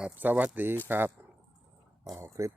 ครับสวัสดีครับออกคลิป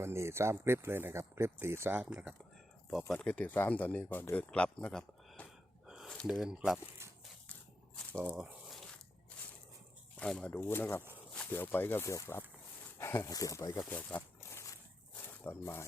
วันนี้สามคลิปเลยนะครับ คลิปตีสามนะครับพอเปิดคลิปตีสามตอนนี้ก็เดินกลับนะครับ เดินกลับก็มาดูนะครับเดี๋ยวไปก็เดี๋ยวกลับเดี๋ยวไปก็เดี๋ยวกลับต้นไม้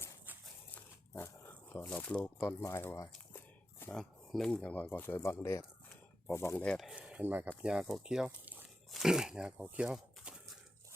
นะก็รอบโลกต้นไม้ไว้นะนึ่งอย่างน้อยก็สวยบังแดดพอบังแดดเห็นไหมครับหญ้าก็เขียวหญ้าก็เขียว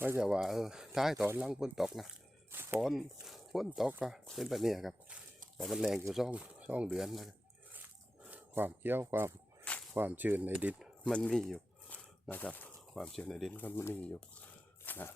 ก็จะว่าเออท้ายตอนลังฝนตกนะฝนฝนตกก็เป็นแบบนี้ครับแต่มันแรงอยู่ช่องช่องเดือนนะครับความเคี้ยวความความชื้นในดินมันมีอยู่นะครับ ความชื้นในดินก็มันมีอยู่นะ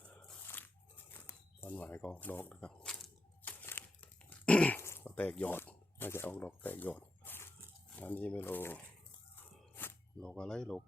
ต้นไม้ก็ออกดอกนะครับก็แตกยอดน่าจะออกดอกแตกยอดอันนี้ไม่โลโลกอะไรโลก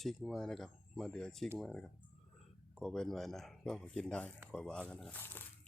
ชิกมานะครับ มาเดือชิกมานะครับ ก็เว้นไว้นะก็กินได้คอยว่ากันนะครับ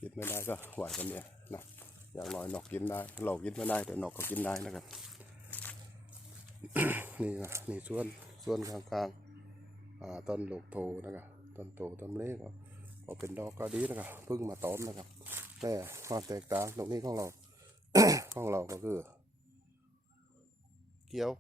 กินไม่ได้ก็ไหวกันเนี่ยนะอย่างน้อยนกกินได้ เรากินไม่ได้แต่นกก็กินได้นะครับ นี่นะนี่ส่วนส่วนกลางๆอ่าต้นลูกโทนะครับต้นโตต้นเล็กก็เป็นดอกก็ดีนะครับพิ่งมาตอมนะครับ แต่ความแตกต่างตรงนี้ของเราของเราก็คือ เกี้ยว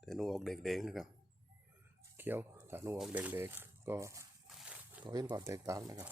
แต่นูออกเด็กๆนะครับเกี้ยวแต่นูออกเด็กๆ ก็ก็เห็นความแตกต่างนะครับ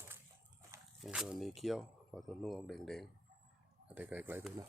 ในส่วนนี้เคี้ยวพอตัวนุ่งออกแดงๆอาจจะไกลๆไปนะ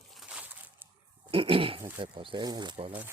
ไม่ใช่พอแสงไม่ใช่พอแล้ว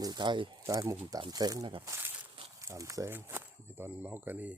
นี่ใต้ใต้มุมตามแสงนะครับ ตามแสงนี่ตอนเมาส์กานี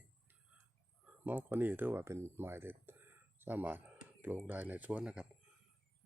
เมาส์กานีถือว่าเป็นไม้เด็ดสามารถปลูกได้ในสวนนะครับ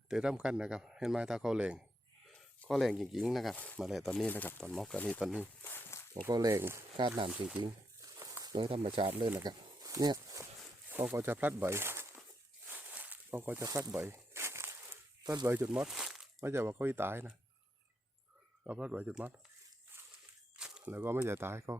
แต่สำคัญนะครับ เห็นไหมถ้าเขาแรงเขาแรงจริงๆนะครับ มาเลยตอนนี้นะครับ ตอนเมาส์กานีตอนนี้ผมก็แรงคาดน้ำจริงๆ โดยธรรมชาติเลยนะครับเนี่ยเขาก็จะพลัดใบเขาก็จะพลัดใบพลัดใบจุดมดไม่ใช่ว่าเขาตายนะเขาพลัดใบจุดมดแล้วก็ไม่ใช่ตายก็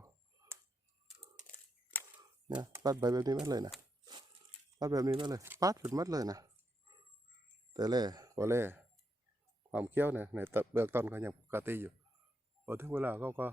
เนี่ยพลัดใบแบบนี้มัดเลยนะพลัดแบบนี้มัดเลยปัดจุดมัดเลยนะแต่เล่พอเล่ความเคี้ยวเนี่ยในเบื้องต้นก็ยังปกติอยู่พอถึงเวลาเขาก็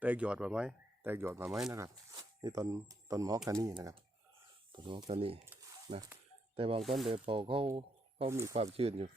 แตกยอดมาไหม แตกยอดมาไหมนะครับ นี่ต้นต้นมอกกานี่นะครับต้นมอกกานี่นะแต่บางต้นเดี๋ยวพอเขาเขามีความชื้นอยู่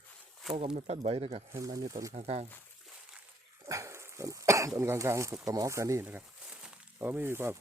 เขาก็ไม่พัดใบนะครับเห็นไหมนี่ต้นข้างๆต้นต้นข้างๆกับมอกกานี่นะครับเขาไม่มีความ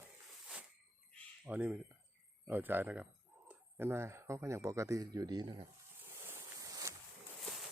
อ๋อนี่เออใจนะครับเห็นไหมเขาก็ยังปกติอยู่ดีนะครับ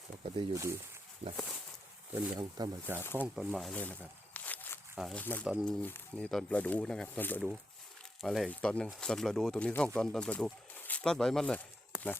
ปกติอยู่ดีนะเป็นเรื่องธรรมชาติของต้นไม้เลยนะครับ มันตอนนี้ตอนประดูนะครับตอนประดูมาเลยอีกตอนหนึ่งตอนประดูตรงนี้สองตอนตอนประดูพลัดใบมันเลยนะ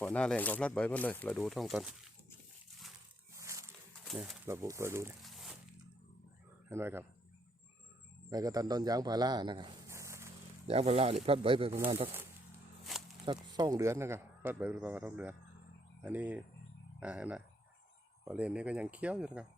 ก่อนหน้าแรงก็พลัดใบมันเลยประดูท่องตอนเนี่ยระบุประดูเนี่ยเห็นไหมครับแม่กระตันต้นยางพารานะครับยางพารานี่พลัดใบไปประมาณสักสักสองเดือนนะครับพลัดใบไปประมาณสองเดือน อันนี้อ่าเห็นไหมพอเล่มนี้ก็ยังเคี้ยวอยู่นะครับ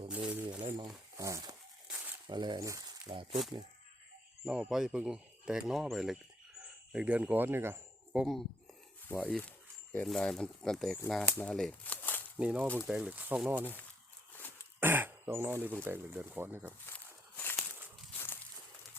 ตาลนะเห็นไหมตอนเราดูก็ก็พลัดใบเจอเขาหลักค่าต้นดินหลักค่าความเอาความชื้นในในน้ำของเขานะครับอ่าตัวนี้มีอะไรมั่งอ่ามาแล้วนี่ลาชุดนี่นอไปเพิ่งแตกนอไปเหล็กเหล็กเดือนก่อนนี่ก็ผมว่าอีเป็นได้มันมันแตกหนาหนาเหล็กนี่นอเพิ่งแตกเหล็กสองนอนี่สองนอนี่เพิ่งแตกเหล็กเดือนก่อนนี่ครับ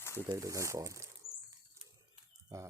เพิ่งแตกเดือนก่อนอ่า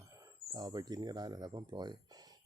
เอาไปกินก็ได้แต่ผมปล่อย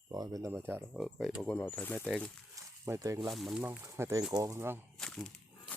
ปล่อยเป็นธรรมชาติเออไปบางคนว่าไม่แตงไม่แตงลำมันมั่งไม่แตงกอมันมั่ง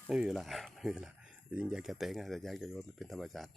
ไม่มีเวลาไม่มีเวลายิงอยากจะแต่งอะแต่อยากจะโยนมันเป็นธรรมชาติ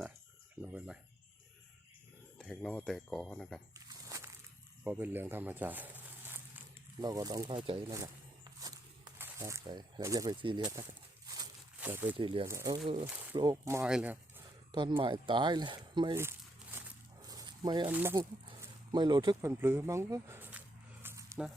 นะน้องเป็นไหมแตกนอแตกกอนะครับเพราะเป็นเรื่องธรรมชาติเราก็ต้องเข้าใจนะครับเข้าใจอย่าไปซีเรียสนะครับอย่าไปซีเรียสเออโลกไม้แล้วต้นไม้ตายแล้วไม่ไม่อันมั่งไม่โลดทึกผันปลือมั่งนะ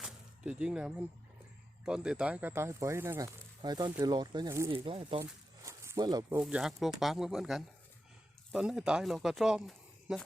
ที่จริงแล้วมันต้นที่ตายก็ตายไปนะครับ ไอ้ต้นที่โหลอดก็ยังมีอีกหลายต้นเมื่อเราปลูกยางปลูกปามก็เหมือนกันตอนไหนตายเราก็ตรอมนะ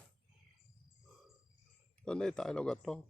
ตอนไหนตายเราก็ตรอม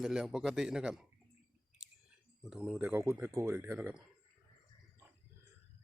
เป็นเรื่องปกตินะครับตรงนู้นเดี๋ยวเขาขุดแมคโครอีกเดียวนะครับ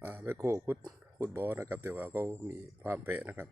อ่าแมคโครขุดขุดบ่อนะครับ แต่ว่าเขามีความแปะนะครับ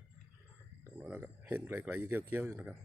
ตรงนู้นนะครับเห็นไกลๆอยู่เกี้ยวๆอยู่นะครับ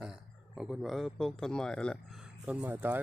อ่าบางคนว่าเออพวกต้นไม้อะไรต้นไม้ตาย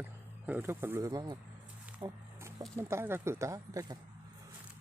เราทุกคนเลยมั้ง มันตายก็คือตายได้กัน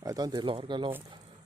ไอ้ตอนเด็ดรอดก็รอด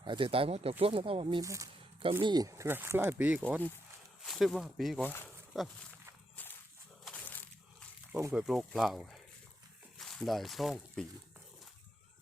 ไอ้เด็ดตายหมดจากต้นนะว่ามีไหมก็มีหลายปีก่อนสิบว่าปีก่อนผมเคยปลูกเปล่าได้สองปี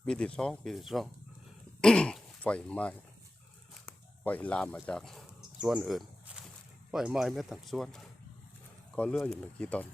ปีที่สองปีที่สองไฟไหม้ไฟลามมาจากส่วนอื่นไฟไหม้ไม่ทั้งส่วน ก็เลืออยู่ไม่กี่ตอน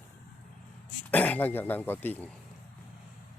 หลังจากนั้นก็ติ่ง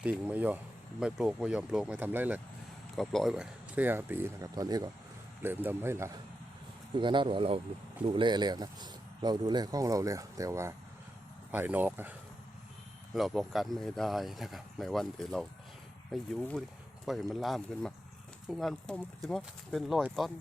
ติ่งไม่ยอมไม่ปลูกไม่ยอมปลูกไม่ทำไรเลย ก็ปล่อยไปสี่ห้าปีนะครับ ตอนนี้ก็เริ่มดำให้ละคือขนาดว่าเราดูแลแล้วนะเราดูแลข้องเราแล้วแต่ว่าภายนอกนะเราป้องกันไม่ได้นะครับ ในวันที่เราไม่อยู่ดิไฟมันล่ามขึ้นมางานพ่อมันคิดว่าเป็นรอยต้น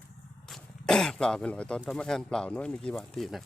เปล่าเป็นรอยต้นถ้าไมแอนเปล่าน้อยมีกี่บาททีนะ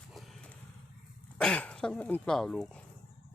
ถ้าไม่แอนเปล่าลูก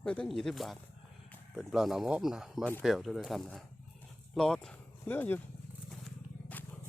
ไม่ต้องยี่สิบบาท เป็นเปล่าหนามอมนะบ้านเพลวจะได้ทำนะรอดเลืออยู่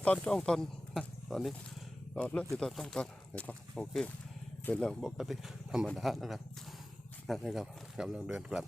ตอนจ้องตอนนะตอนนี้รอดเลืออยู่ตอนจ้องตอนไหนก็โอเค เป็นเรื่องปกติธรรมดานะครับนะครับกำลังเดินกลับ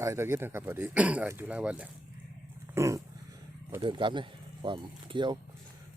ไอ้ตะกี้นะครับพอดีไอ้อยู่หลาวันแล้วพอเดินกลับนี่ความเคี้ยว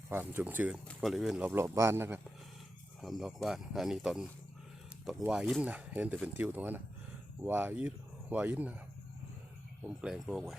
ความชุ่มชื้นบริเวณรอบๆบบ้านนะครับรอบๆบ้าน อันนี้ตอนตอนวายินนะเห็นแต่เป็นทิวตรงนั้นนะ วายินวายินนะครับผมแปลงโปรไว้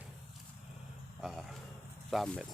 สามเมตร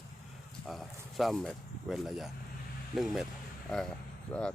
สามเมตรเว้นระยะหนึ่งเมตรอ่า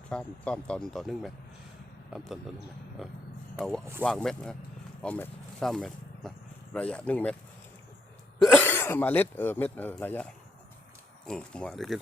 สามสามตอนต่อหนึ่งเมตรสามตอนต่อหนึ่งเมตรเอาว่างเมตรนะเอาเมตรสามเมตรนะระยะหนึ่งเมตรมาเล็ดเออเม็ดเออระยะมมาได้กิน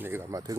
นี่ก็มาถึง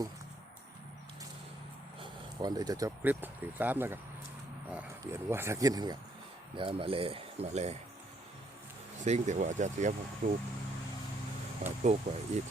ก่อนที่จะจบคลิปที่สามนะครับ่าเปลี่ยนว่าจะกินกันเดี๋ยวมาเลมาเลสิ่งที่ว่าจะเตรียมปลูกปลูกไว้อีก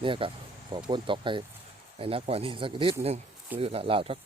เนี่ยครับขอพ้นตอกให้ให้นักกว่านี้สักนิดหนึงหรือละลาวสัก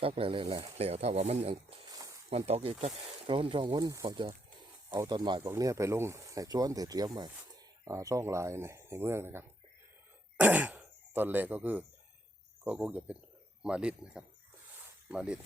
สักอะไรเลยแหละแล้วถ้าว่ามันยังมันตอกอีกสักร้อนสองวนพอจะเอาต้นไม้พวกเนี้ยไปลงในสวนที่เตรียมไว้อ่าช่องลายในในเมืองนะครับต้นแรกก็คือก็คงจะเป็นมาลิดนะครับ มาลิด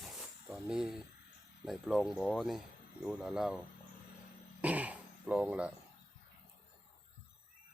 ตอนนี้ในปลองบ่อนี่อยู่ละเล่าปลองละ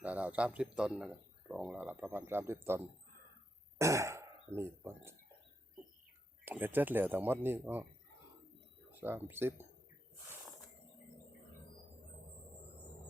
ละราสามสิบตนนะครับปลองละละประมาณสามสิบตนนี่เบ็ดเสร็จแล้วทั้งหมดนี่ก็สามสิบ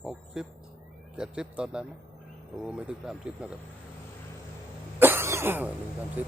หกสิบเจ็ดสิบตอนนั้นมั้งโอ้ไม่ถึงสามสิบนะครับหนึ่งสามสิบ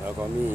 แล้วก็มี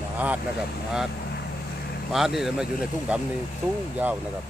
มาอาดนะครับมาอาดมาอาดนี่มาอยู่ในทุ่งดำนี่สูงยาวนะครับ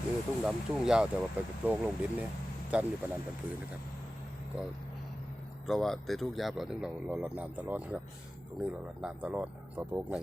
อยู่ในทุ่งดำสูงยาวแต่ว่าไปโปรงลงดินเนี่ยจันอยู่ประนันเป็นผืนนะครับ ก็เพราะว่าในทุ่งยาวเรานึงเราเราหลดน้ำตลอดนะครับ ตรงนี้เราหลดน้ำตลอดพราะพวกใน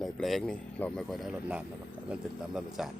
ในแปลงนี่เราไม่ค่อยได้หลดน้ำนะครับมันเป็นตามธรรมชาติ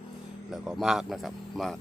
แล้วก็มากนะครับ มาก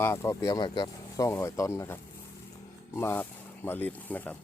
มากก็เตรียมไว้เกือบสองร้อยต้นนะครับ มากมะลิดนะครับ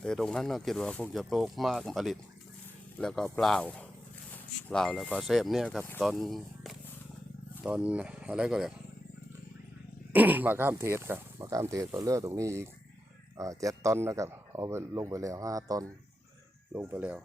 แต่ตรงนั้นเราคิดว่าคงจะโปลูกมากมะลิด แล้วก็เปล่าเปล่าแล้วก็เซฟเนี่ยครับตอนตอนอะไรก็เรียกมาข้ามเทศครับมาข้ามเทศก็เลือกตรงนี้อีกเจ็ดต้นนะครับเอาไปลงไปแล้วห้าต้นลงไปแล้ว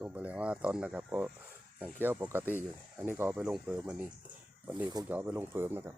ลงไปแล้วห้าต้นนะครับ ก็อย่างเกี้ยวปกติอยู่ อันนี้ก็เอาไปลงเพิ่มวันนี้วันนี้คงจะเอาไปลงเพิ่มนะครับ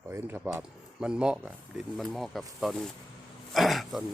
พอเห็นสภาพมันเหมาะกับดินมันเหมาะกับตอนตอน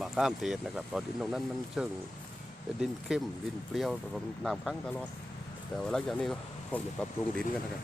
มาข้ามเทศนะครับตอนดินตรงนั้นมันเชิง ดินเข้มดินเปรี้ยวแบบว่าน้ำค้างตลอด แต่ว่าหลังจากนี้ก็คงจะปรับปรุงดินกันนะครับ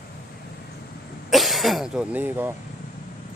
ส่วนนี้ก็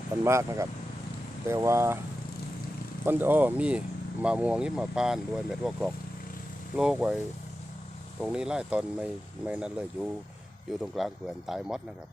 มันมากนะครับ แต่ว่ามันอ้อมีมะม่วงนี่มาพร้านด้วยเม็ดวัวกรอกโลกไว้ตรงนี้ไล่ตอนไม่ไม่นั้นเลยอยู่อยู่ตรงกลางเขื่อนตายมดนะครับ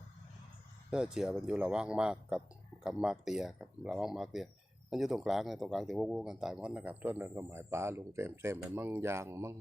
เสื้อเจียมันอยู่ระว่างมากกับกับมากเตียกับระว่างมากเตีย มันอยู่ตรงกลางไงตรงกลางที่วงๆกันตายมดนะครับต้นนั้นก็หมายปลาลงเต็มเต็มไปมั่งยางมั่ง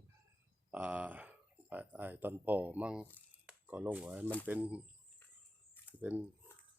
อ่าไอ้ไอ้ต้นโพมั่งก็ลงไว้มันเป็น เป็น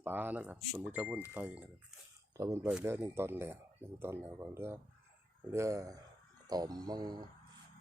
ปลานะครับส่วนนี้จะวุ่นไตนะครับถ้ามันปล่อยเลือหนึ่งตอนแล้วหนึ่งตอนแล้วก็เลือเลือดตอมมั่ง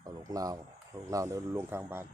เอาลงนาวลงนาวเดี๋ยวลงข้างบ้าน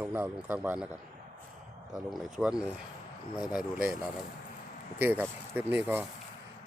ลงนาวลงข้างบ้านนะครับถ้าลงในสวนนี่ไม่ได้ดูแลแล้วนะโอเคครับคลิปนี้ก็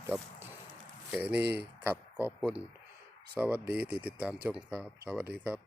จบ แค่นี้ครับขอบคุณสวัสดีที่ติดตามชมครับ สวัสดีครับ